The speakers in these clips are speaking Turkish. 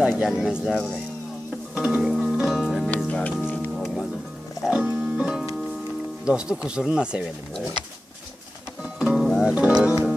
da gelmezler buraya. Sevmeyiz bazen olmaz. Yani, dostluk kusuruna sevelim. Ha, doğru.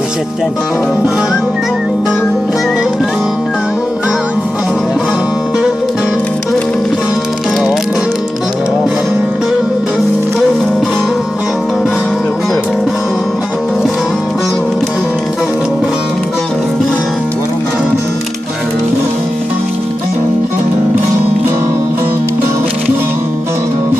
Neşetten.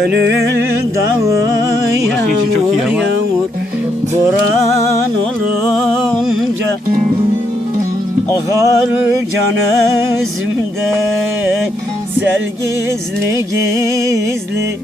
Gönül dağı yağmur yağmur Boran olunca Akar can özümde Sel gizli gizli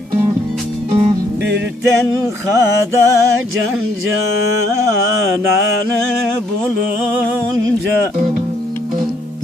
Bir tenhada can cananı bulunca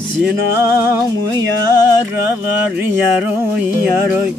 Sinamı yaralar yaroy yaroy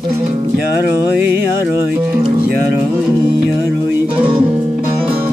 Yaroy yaroy yaroy yaroy.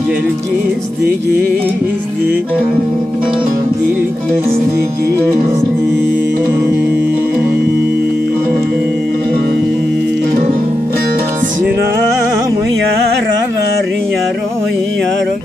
Gel gizli gizli Dil gizli gizli. Sinamı yaralar yaroy yaroy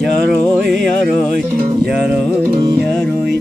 Yaroy yaroy yaroy yaroy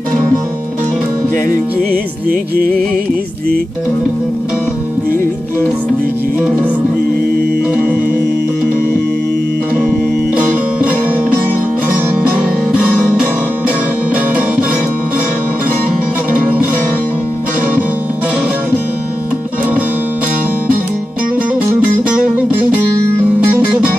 Gel gizli gizli Dil gizli gizli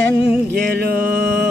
elinden gel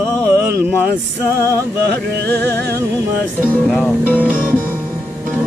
olmazsa varılmaz.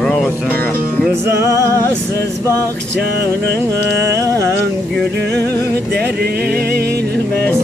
Bravo. Sana. Rızasız bahçanın gülü derilmez.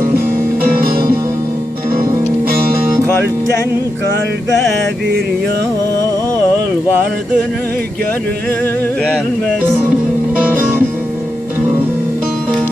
Kalpten kalbe bir yol vardır görülmez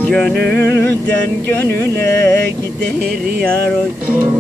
Gönülden gönüle gider yaroy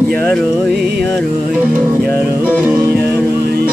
Yaroy yaroy yaroy yaroy.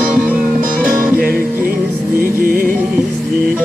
Gel gizli gizli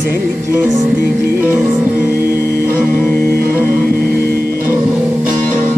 Sel gizli gizli.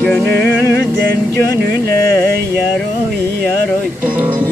Gönülden gönüle yaroy yaroy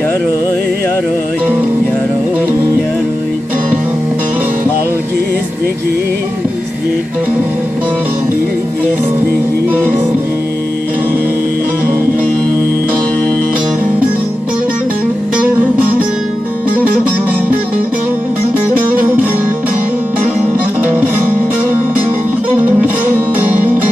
Yaroy yaroy yaroy yaroy. Al gizli gizli Bil gizli gizli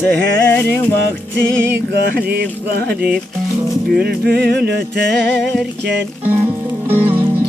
Seher vakti garip garip Bülbül öterken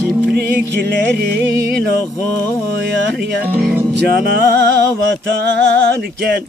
Kipriklerin oku yar yar cana batarken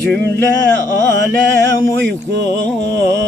Cümle alem uykusunda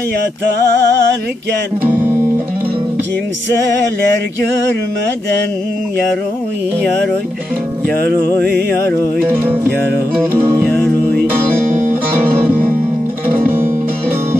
yatarken Kimseler görmeden yaroy yaroy Yaroy yaroy yaroy yaroy.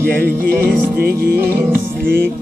Gel gizli gizli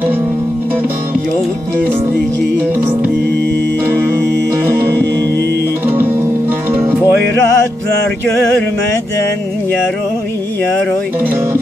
Yol gizli gizli. Poyratlar görmeden yaroy yaroy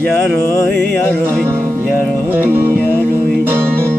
Yaroy yaroy yaroy yaroy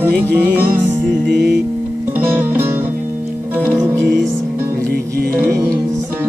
gizli gizli? Bu gizli gizli.